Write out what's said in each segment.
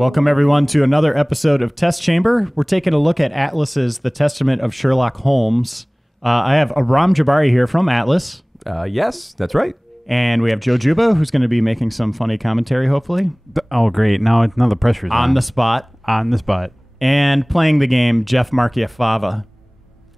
Welcome, everyone, to another episode of Test Chamber. We're taking a look at Atlus's The Testament of Sherlock Holmes. Uh, I have Aram Jabbari here from Atlas, Uh, yes, that's right. and we have Joe Juba, who's going to be making some funny commentary, hopefully, Oh, great! Now, now the pressure's on on the spot, on the spot. and playing the game, Jeff Marchiafava. How's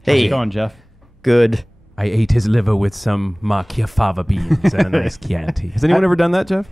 Hey, it going, Jeff? good. I ate his liver with some Marchiafava beans and a nice Chianti. Has anyone ever done that, Jeff?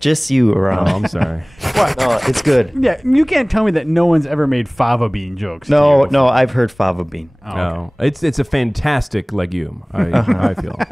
Just you Oh, around. I'm sorry. no, it's good. Yeah, you can't tell me that no one's ever made fava bean jokes. to No, you no, I've heard fava bean. Oh, okay. No, it's it's a fantastic legume. I, I feel.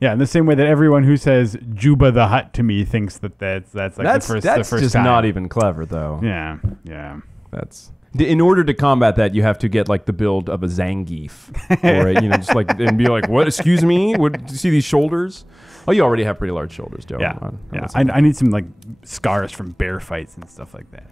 Yeah, in the same way that everyone who says Juba the Hut to me thinks that that's that's like that's the first that's the first just time. not even clever, though. Yeah, yeah. That's d- in order to combat that, you have to get like the build of a Zangief, or a, you know, just like and be like, "What? Excuse me? What? Do you see these shoulders? Oh, you already have pretty large shoulders, Joe. Yeah, I'm not- I'm yeah. I, I need some like scars from bear fights and stuff like that.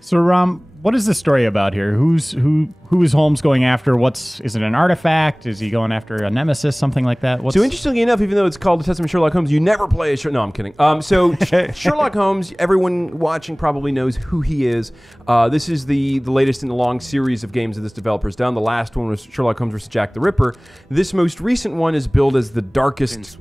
So, Aram, what is the story about here? Who's who? Who is Holmes going after? What's is it an artifact? Is he going after a nemesis? Something like that? What's So interestingly enough, even though it's called The Testament of Sherlock Holmes, you never play a Sher- No, I'm kidding. Um, so Sherlock Holmes, everyone watching probably knows who he is. Uh, this is the the latest in the long series of games that this developer's done. The last one was Sherlock Holmes vs. Jack the Ripper. This most recent one is billed as the darkest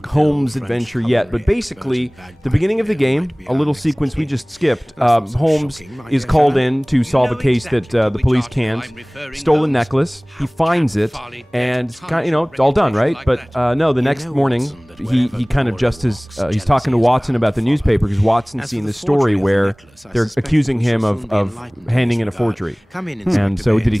Holmes adventure yet. But basically, the beginning of the game, a little sequence we just skipped. Um, Holmes is called in to solve a case that uh, the police can't. Stolen necklace. He finds it, and it's kind you know it's all done, right? But uh, no, the next morning he, he kind of just is uh, he's talking to Watson about the newspaper because Watson's seen this story where they're accusing him of, of handing in a forgery. And so did he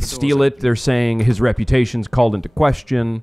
steal it? They're saying his reputation's called into question.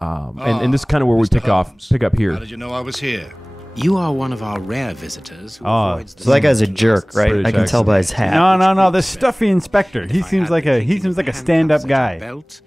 Um, and, and this is kind of where we pick off pick up How did you know I was here? You are one of our rare visitors who Oh, avoids the So that guy's a jerk, right? British I can tell by his hat. No, no, no. The stuffy inspector. He seems like a he seems like a stand-up handcuffs at your guy. Belt,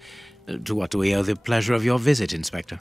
uh, to what do we owe the pleasure of your visit, Inspector?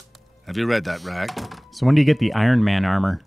Have you read that rag? so when do you get the Iron Man armor?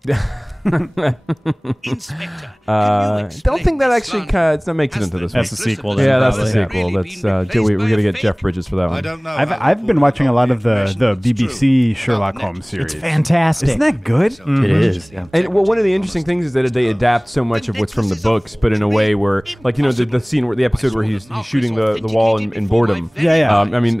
Inspector, Uh, don't think that actually kind of, that makes it into this one. That's the sequel. Then, Yeah, that's the sequel. That's uh, Joey. We're gonna get Jeff Bridges for that one. I don't know. I've I've been watching a lot of the the. BBC Sherlock Holmes necklaces. series. Fantastic. Isn't that good? It is. Yeah. And well, one of the interesting things is that they adapt so much of what's from the books, but in a way where, like, you know, the, the scene where the episode where he's, he's shooting the, the wall in, in boredom. Yeah, yeah. Um, I mean,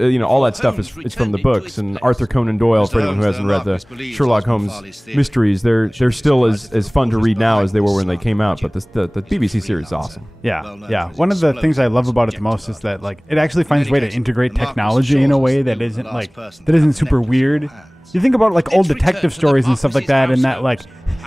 uh, you know, all that stuff is it's from the books. And Arthur Conan Doyle, for anyone who hasn't read the Sherlock Holmes mysteries, they're they're still as, as fun to read now as they were when they came out. But this, the the BBC series is awesome. Yeah, yeah. One of the things I love about it the most is that like it actually finds a way to integrate technology in a way that isn't like that isn't super weird. You think about like old detective stories and stuff like that, and that like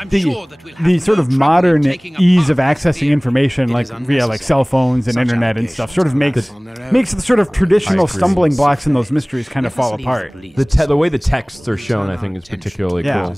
the the sort of modern ease of accessing information, like via like cell phones and internet and stuff, sort of makes makes the sort of traditional stumbling blocks in those mysteries kind of fall apart. The te- the way the texts are shown, I think, is particularly Yeah. cool.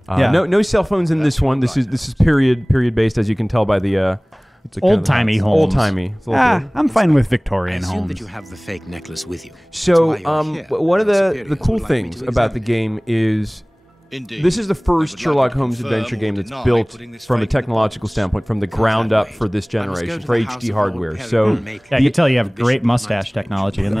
In hand. Uh, Yeah. No no cell phones in this one. This is this is period period based, as you can tell by the. Uh, it's a Old-timey Holmes. Old timey. Ah, I'm fine with Victorian assume Holmes. that you have the fake necklace with you. So, That's why you're um, one of the, the cool would like things about the game is Indeed. this is the first Sherlock to Holmes adventure game that's built from a fake in the technological standpoint, from the Can't ground up for this I must go generation, for HD hardware. So, Perry and Yeah, I can tell you have great mustache technology in a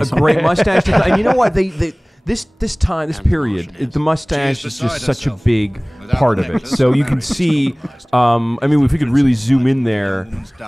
this one. great mustache. and you know what? They, they this this time, this And period, it- the mustache is is just such a big part of it. So you can see. Um, I mean, if we could really zoom in there,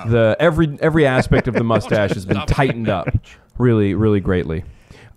the every every aspect of the mustache has been tightened up, really, really greatly.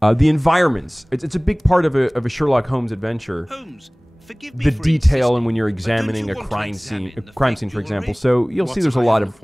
Uh, the environments. It's, it's a big part of a, of a Sherlock Holmes adventure. Holmes, forgive me the for detail and when you're examining you a crime examine scene, a crime scene, for example. So you'll see there's a lot of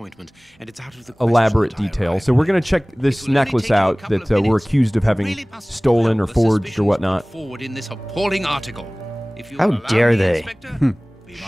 and it's out of the elaborate detail. So we're going to check this It will only necklace take you a out that uh, we're accused of having Really stolen or forged or whatnot. Forward in this appalling article. If you How dare me, they? Inspector,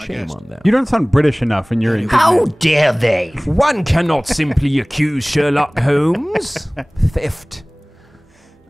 Shame on them. You don't sound British enough when you're How dare they? One cannot simply accuse Sherlock Holmes theft.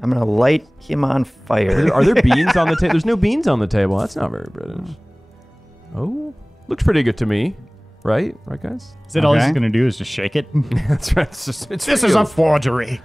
I'm gonna light him on fire. Are there beans on the table? There's no beans on the table. That's not very British. Oh, looks pretty good to me. Right, right, guys. Is it all he's Okay. going to do is just shake it? That's right. It's just, it's this for is you. a forgery.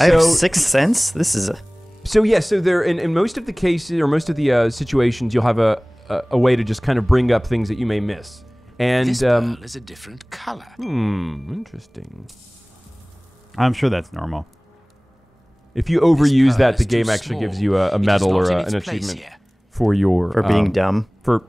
I have So- six cents. This is a. So yeah, so there in, in most of the cases or most of the uh, situations, you'll have a, a a way to just kind of bring up things that you may miss. And This um, pearl is a different color. hmm, interesting. I'm sure that's normal. If you overuse that, the game too actually gives you a, a medal or a, an achievement here. for your For being um, dumb. For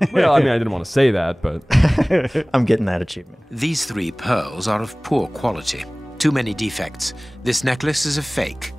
well, I mean, I didn't want to say that, but I'm getting that achievement. These three pearls are of poor quality. Too many defects. This necklace is a fake.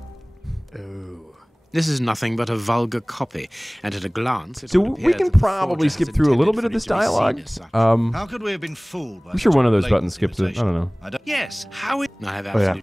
Oh. This is nothing but a vulgar copy, and at a glance, it so we can probably skip through a little bit of this it to be seen dialogue. Um, How could we have been fooled by I'm sure one of those buttons skips it. I don't know. I don't Yes, how it. I have Oh, yeah.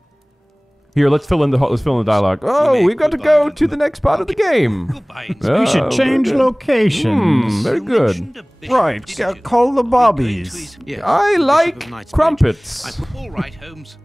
Absolute Here, let's fill in the let's fill in the dialogue. Oh, we've got to go to the next part of the game. Goodbye. Uh, You should change good. locations. Hmm, very good. mentioned a bishop, Right, didn't yeah, call the Are we going bobbies. to his- Yes, I like crumpets. All right, Holmes.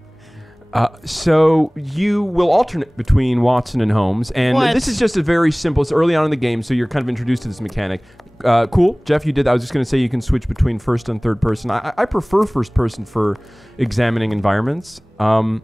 Uh, so you will alternate between Watson and Holmes, and What? this is just a very simple. It's early on in the game, so you're kind of introduced to this mechanic. Uh, cool, Jeff, you did. that. I was just going to say you can switch between first and third person. I, I- I prefer first person for examining environments. Um,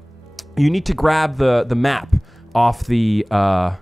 you need to grab the the map off the uh,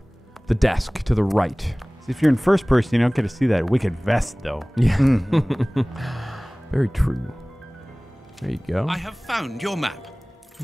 the desk to the right. If you're in first person, you don't get to see that wicked vest, though. Yeah, very true. There you go. I have found your map.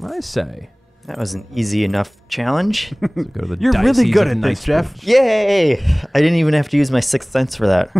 I say. That was an easy enough challenge. So go to the You're really good at this, Jeff. Yay! I didn't even have to use my sixth sense for that.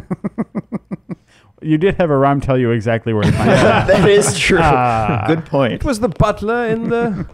You did have a rhyme tell you exactly where to find it. that is true. Ah. Good point. It was the butler in the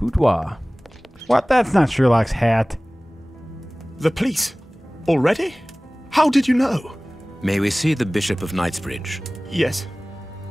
boudoir. What? That's not Sherlock's hat. The police? Already? How did you know? May we see the Bishop of Knightsbridge? Yes.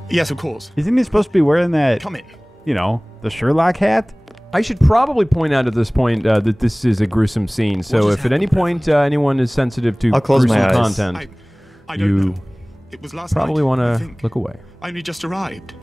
Yes, of course. Isn't he supposed to be wearing that, Come in. you know, the Sherlock hat? I should probably point out at this point uh, that this is a gruesome scene. So if at any point uh, anyone is sensitive to I'll close my gruesome eyes. content, I, I don't you know. It was last probably want to look away. I only just arrived,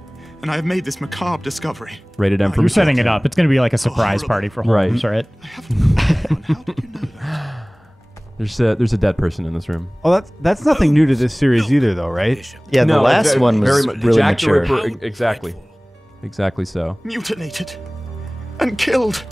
and I have made this macabre discovery. Rated M ah, for You're setting it up. It's going to be like a oh, surprise horrible. party for Right. Holmes, right? I haven't known anyone. How did you know that? There's a, there's a dead person in this room. Oh, that's that's nothing new to this series either, though, right? Bishop. Yeah, the No, last very- one was very much- really Jack the mature. Ripper, exactly, exactly so. Mutilated. And killed.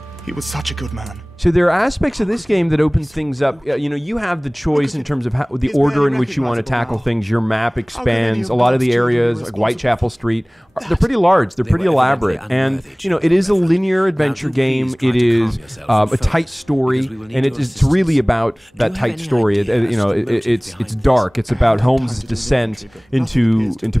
He was such a good man. So there are aspects of this game that open things up. Uh, You know, you have the choice in terms of how, the order in which you want to tackle things. Your map expands. A lot of the areas, like Whitechapel Street, are, they're pretty large. They're pretty elaborate, and you know, it is a linear adventure game. It is try It to calm is yourself um, a tight story, because we will need and it, it's really about that tight story. It, idea it- as you know, it, it's it's dark. It's about Holmes' time to do descent inventory, but nothing into into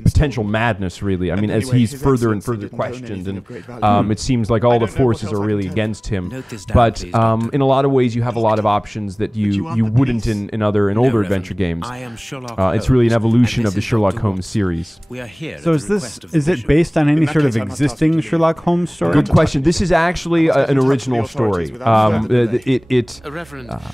potential madness. Really, I mean, as he's further and further questioned, and of great value. um, it seems like all the don't know what forces are really against him. Note this down, But please, um, in a lot of ways, you have a lot of options that you you you wouldn't in, in other in No, older Reverend. adventure games. I am Sherlock Uh, it's really an evolution of the Sherlock Holmes Watson. series. We are here. So is this request of the is it based on any sort of case, I must ask existing. Sherlock Holmes story? Good question. This is actually a, an original story. Um, it it Uh, Reverend,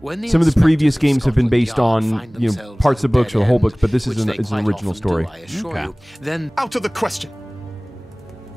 when the some of the previous games have been based on you know parts of books or the whole end, book, but this is an they it's an original story. Okay. Then Out of the question.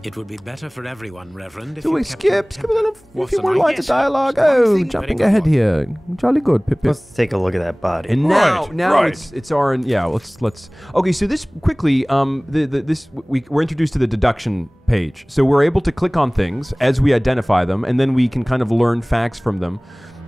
It would be better for everyone, Reverend, if So you we kept your skip skip a little temper. a What's few the more matter? lines of dialogue. one Oh, thing, jumping ahead good here. Jolly good, Pip Pip. Let's take a look at that body. And now, Right, now right. it's it's our yeah. Let's let's okay. So this quickly, um, the, the this we we're introduced to the deduction page. So we're able to click on things as we identify them, and then we can kind of learn facts from them.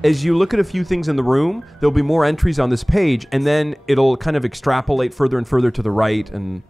As you look at a few things in the room, there'll be more entries on this page, and then it'll kind of extrapolate further and further to the right. And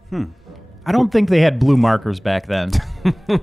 I don't think they had blue markers back then.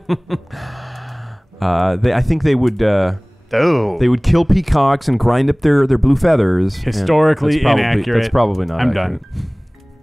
uh, they, I think they would uh, Oh. they would kill peacocks and grind up their, their blue feathers. Historically that's probably, inaccurate. That's probably not. I'm accurate. done.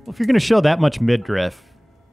well, if you're going to show that much midriff,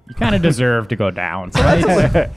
you kind of deserve to go down. right?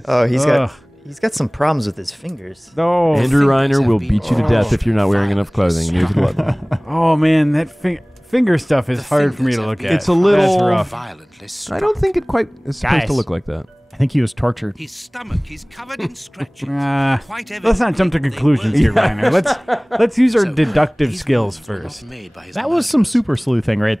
oh, he's Ugh. got he's got some problems with his fingers. No. Andrew fingers Reiner will beat you to death if you're not wearing enough clothing. Use glove. Oh man, that fi- finger stuff is The hard for me to look at. It's a little- rough. Violently I don't think it quite is supposed Guys. to look like that. I think he was tortured. His stomach is covered in scratches. Quite let's not jump to conclusions were- here, Reiner. Let's let's use our So, deductive skills wounds were not first. made by his That was some super sleuthing right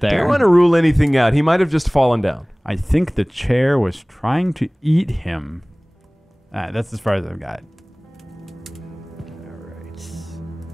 there. I don't want to rule anything out. He might have just fallen down. I think the chair was trying to eat him. Ah, that's as far as I've got. All right.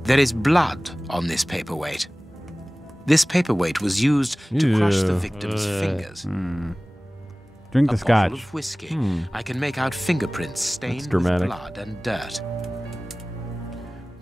There is blood on this paperweight. This paperweight was used to crush the Yeah. victim's uh. fingers. Hmm. Drink A the bottle scotch. of whiskey. Hmm. I can make out fingerprints stained with blood and dirt.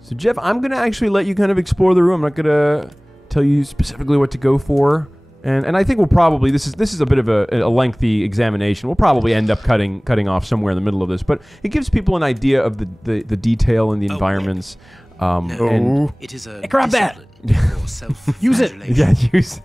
So, Jeff, I'm going to actually let you kind of explore the room. I'm not going to tell you specifically what to go for. And, and I think we'll probably this is this is a bit of a, a lengthy examination. We'll probably end up cutting cutting off somewhere in the middle of this, but it gives people an idea of the, the, the detail and the Oh, environments. Um, No. and oh. It is a grab that. Discipline for Use it. yeah, use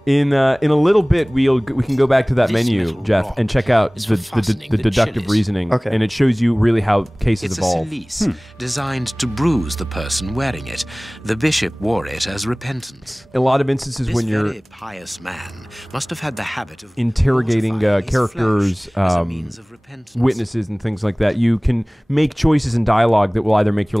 In uh, in a little bit, we'll we can go back to that This menu, metal Jeff, rod and check out is the for the, fastening the, the deductive cilice. reasoning, Okay. and it shows you really how cases It's a evolve. cilice designed to bruise the person wearing it. The bishop wore it as repentance. A lot of instances This when you're very pious man must have had the habit of interrogating uh, mortifying his characters, flesh as a um, means of repentance. witnesses, and things like that, you can make choices in dialogue that will either make your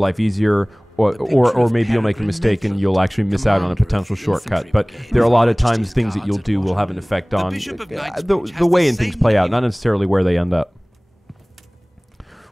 life easier. Or, or, or maybe you'll make a mistake and you'll actually miss out on a potential shortcut. But there are a lot of times things that you'll do will have an effect on Bishop of Knightsbridge the, the the way and things play out, not necessarily where they end up.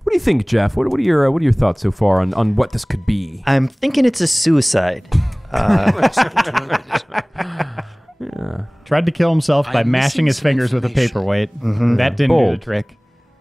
What do you think, Jeff? What, what are your uh, what are your thoughts so far on, on what this could be? I'm thinking it's a suicide. Uh, Tried to kill himself by I'm mashing his fingers with a paperweight. Mm-hmm. That didn't do the trick.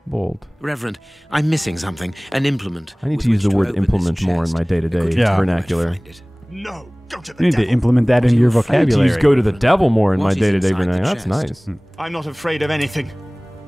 Bold. Reverend, I'm missing something. An implement. I need to use the word implement more in my day-to-day According Yeah. vernacular. I. No, go to the You need to implement that What into are your you afraid to I need to vocabulary. use go to the devil more in What my day-to-day inside vernacular. That's nice. Hmm. I'm not afraid of anything.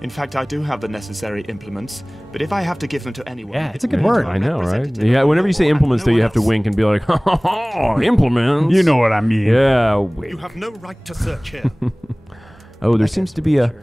In fact, I do have the necessary implements, but if I have to give them to anyone, Yeah, it's a good word. I know, right? Yeah, whenever you say implements, though, you have to wink and be like, oh, implements. You know what I mean. Yeah, wink. You have no right to search here. Oh, there seems to be a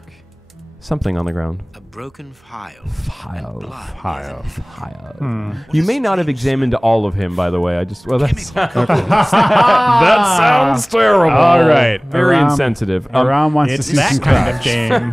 something on the ground. A broken file. File, file, file. Hmm. You may not have examined all of him, by the way. I just well, that's that sounds terrible. All right, very Aram- insensitive. Um, Aram wants It's to see that some kind of game.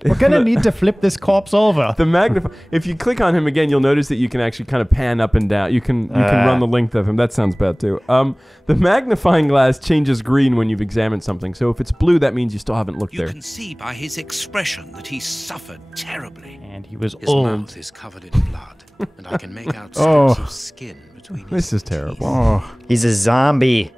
to overflowing. We're gonna need to flip this corpse over. the magnify. If you click on him again, you'll notice that you can actually kind of pan up and down. You can you can run the length of him. That sounds bad too. Um, the magnifying glass changes green when you've examined something. So if it's blue, that means you still haven't looked You there. can see by his expression that he suffered terribly. And he was His old. mouth is covered in blood, and I can make out strips Oh. of skin between his This is teeth. terrible. Oh, he's a zombie.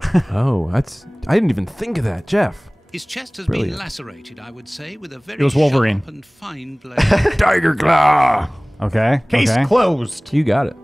Oh, that's I didn't even think of that, Jeff. His chest has Brilliant. been lacerated, I would say, with a very it was Wolverine. sharp and fine blade. Tiger claw. okay. Case okay. closed. You got it.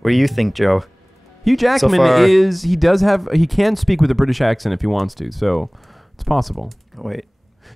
What do you think, Joe? Hugh Jackman far- is he does have he can speak with a British accent if he wants to, so it's possible. Oh, wait.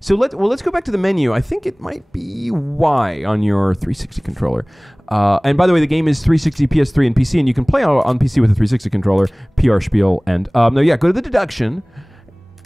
So let well let's go back to the menu. I think it might be Y on your 360 controller. Uh, and by the way, the game is 360, PS3, and PC, and you can play on on PC with a 360 controller. PR spiel and um, no, yeah, go to the deduction,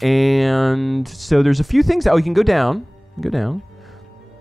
and so there's a few things. Oh, you can go down, go down.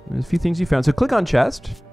There's a few things you found. So click on chest.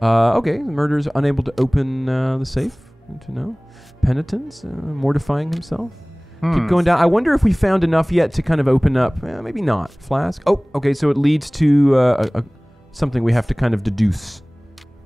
Uh, okay, the murderer's unable to open uh, the safe. Good to know. Penitence, uh, mortifying himself. Keep going down. I wonder if we found enough yet to kind of open up. Eh, maybe not. Flask. Oh, okay. So it leads to uh, a, a, something we have to kind of deduce.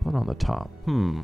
Put on the top. Hmm.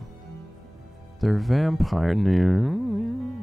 They're vampire. No.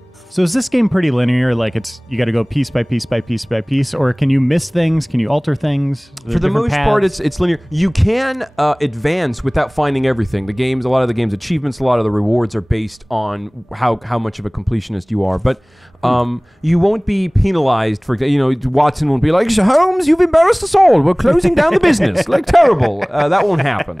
So is this game pretty linear? Like it's you got to go piece by piece by piece by piece, or can you miss things? Can you alter things? For the most part, it's it's linear. You can uh, advance without finding everything. The games, a lot of the games' achievements, a lot of the rewards are based on how how much of a completionist you are. But um, you won't be penalized for you know Watson won't be like Holmes, you've embarrassed us all. We're closing down the business. like terrible. Uh, that won't happen.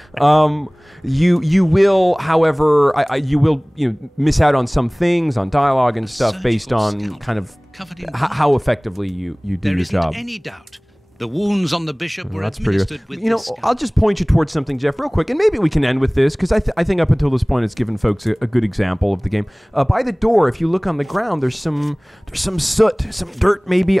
Um, you you will, however, I, I, you will you know miss out on some things on dialogue and stuff based on kind of h- how effectively you you do There your job. any doubt. The wounds on the bishop were That's administered good. with You know. I'll just point you towards something, Jeff, real quick, and maybe we can end with this because I, th- I think up until this point, it's given folks a, a good example of the game. Uh, by the door, if you look on the ground, there's some there's some soot, some dirt, maybe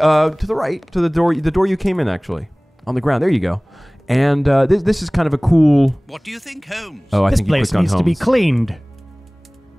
uh, to the right, to the door, the door you came in, actually, on the ground. There you go. And uh, this this is kind of a cool. What do you think, Holmes? Oh, I this think you place clicked on needs to be Holmes. cleaned.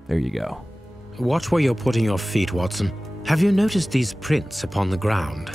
There you go. Watch where you're putting your feet, Watson. Have you noticed these prints upon the ground?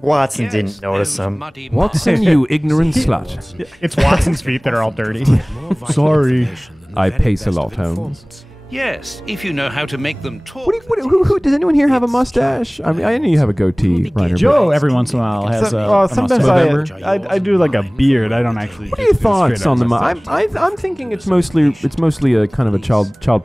Watson Yes, didn't notice those him. muddy Watson, you ignorant slut. It's Watson's feet that are all dirty. More vital Sorry. information than the I very pace a best lot, Holmes. informants. Yes, if you know how to make them talk. What do you, what, who, who, does anyone here have a mustache? I mean, I know you have a goatee, Reiner. Joe, every once in a while, has Some- a. oh, a sometimes mustache. I, I I do like a beard. I don't actually. What are your just do a thoughts on the? mu- mustache. I'm I, I'm thinking it's mostly it's mostly a kind of a child child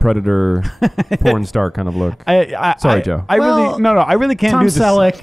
predator, porn star kind of look. I, I, Sorry, Joe. I Well, really no no. I really can't Tom do this. Selleck.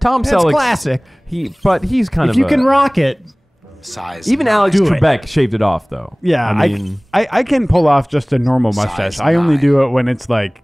Tom That's Selleck, classic. he but he's kind If of If you a- can rock it, Size. even Alex Do it. Trebek shaved it off though. Yeah, I I, mean, I, I can pull off just a normal mustache. I only nine. do it when it's like,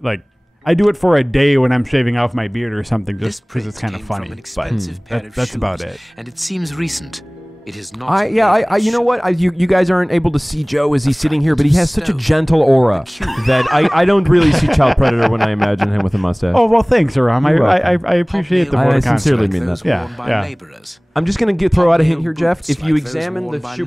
like I do it for a day when I'm shaving off my beard or something, just because it's kind of funny. an But pair that, of that's about it. And it seems recent. It is not. I yeah I, I you know what I, you you guys aren't able to see Joe as he's sitting here, but he has such a gentle aura that I, I don't really see child predator when I imagine him with a mustache. Oh well, thanks, Aram. I, You're I, I, welcome. I appreciate the I vote of sincerely mean that. Yeah, worn by yeah. laborers. I'm just going to throw out a hint here, Jeff. If you examine the worn shoe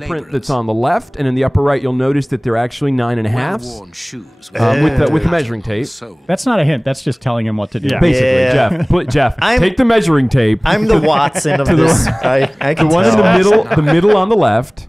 print that's on the left and in the upper right, you'll notice that they're actually nine and a halves Well-worn shoes um, with the with the measuring tape. sole. That's not a hint. That's just telling him what to do. Yeah. Basically, Yeah. Jeff, put, Jeff, I'm- take the measuring tape. I'm the Watson of the this. I, I the can one in the middle, the middle on the left,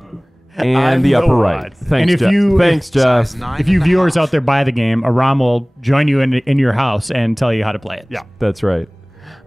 and I'm the the upper right. Watson. Thanks, And if Jeff. you- Thanks, Jeff. If you viewers out there buy the game, Aram will join you in in your house and tell you how to play it. Yeah. That's right.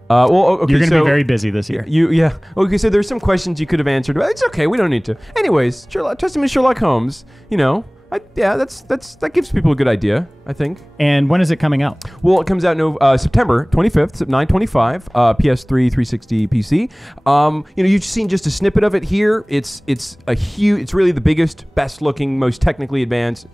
Uh, well, okay, You're going to so be very busy this year. You yeah. Okay, so there's some questions you could have answered. But it's okay. We don't need to. Anyways, Sherlock, Testament of Sherlock Holmes. You know, I, yeah, that's that's that gives people a good idea. I think. And when is it coming out? Well, it comes out no uh, September 25th, 925, uh, PS3, 360, PC. Um, you know, you've seen just a snippet of it here. It's it's a huge. It's really the biggest, best looking, most technically advanced,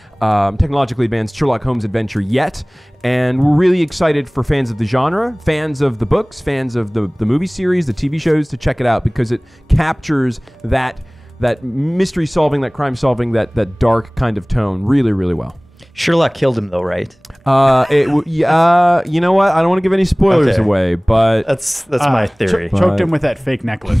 um, technologically advanced Sherlock Holmes adventure yet. And we're really excited for fans of the genre, fans of the books, fans of the the movie series, the TV shows to check it out because it captures that that mystery solving, that crime solving, that that dark kind of tone really, really well. Sherlock killed him though, right? Uh, it, yeah, uh, you know what? I don't want to give any spoilers Okay. away, but That's that's Uh, my cho- theory. choked him with that fake necklace,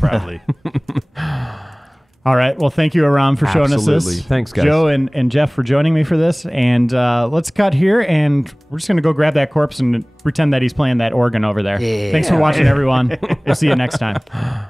probably. All right. Well, thank you, Aram, for showing us Absolutely. this. Thanks, guys. Joe and, and Jeff for joining me for this. And uh, let's cut here, and we're just going to go grab that corpse and pretend that he's playing that organ over there. Thanks for watching, everyone. we'll see you next time.